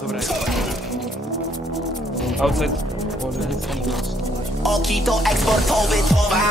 Dobra, Outside. Oki to eksportowy towar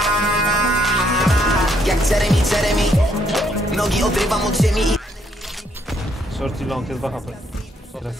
Jak Jeremy, Jeremy Nogi odrywam od ziemi i Short i long jest 2 HP. Teraz?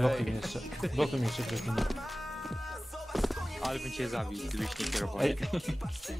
Blokuj mnie jeszcze. Blokuj mnie jeszcze. Ale bym cię zabił, gdybyś nie kierował. Ej,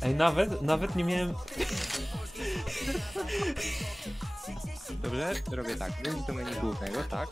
ej nawet, nawet nie miałem... Dobrze, robię tak. Wejdź do menu głównego, tak?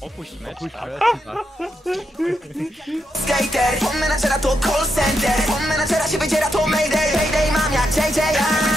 Opuść mecz, Opuść tak? skater Pon menadżera to call center Pon menadżera się wydziera to mayday Mayday mam jak JJ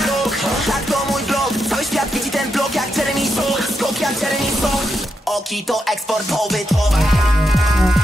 Blog, tak to mój blog Cały świat widzi ten blog jak Jeremy Song Skok jak Jeremy Song Oki to eksportowy towar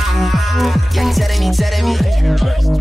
Jak Jeremy, Jeremy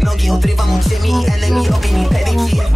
Nogi odrywam od ziemi i enemy robi mi pedicure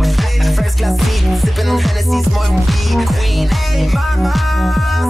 First class seat, sipping on Hennessy z moją big queen Ej mama,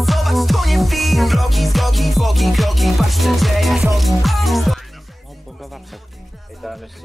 zobacz to nie film Bloki, skoki, foki, kroki, patrz co dzieje.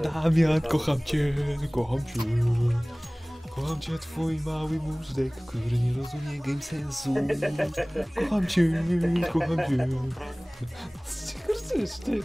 Damian, kocham cię, kocham cię. Kocham cię, twój mały mózdek, który nie rozumie game sensu. Kocham cię, kocham cię. Co ty?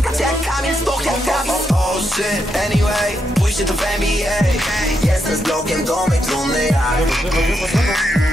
Skacze jak kamień, stok jak Travis Oh shit, anyway, pójście to w Jestem z blokiem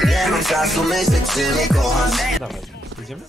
Nie mam czasu myśleć, czy mnie kochasz Dawaj, idziemy?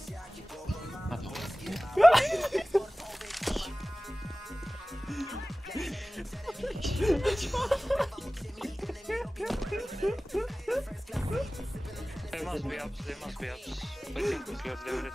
They must be ups, they must be ups. I think we got loaded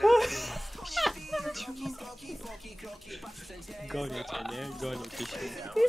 Gonię cię, nie? Gonię cię się.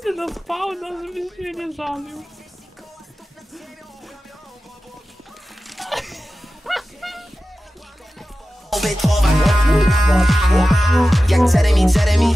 Idę na spawna, żebyś mnie nie zabił. Jak Jeremy, Jeremy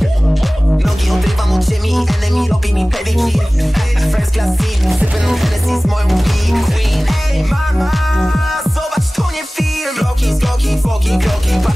Nogi odrywam od ziemi enemy robi mi pedicure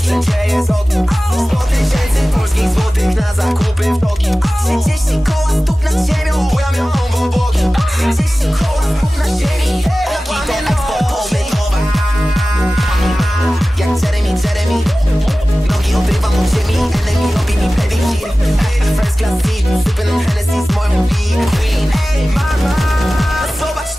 dzieje z okna 100 tysięcy polskich złotych na zakupy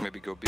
Maybe go B.